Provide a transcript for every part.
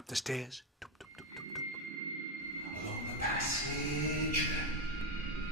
Up the stairs. Doop, doop, doop, doop, doop. Along the passage.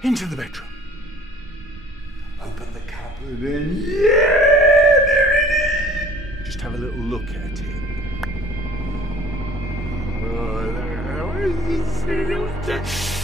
Into the bedroom. Open the cupboard and yeah, there it is. Just have a little look at it. Oh, look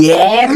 Yeah,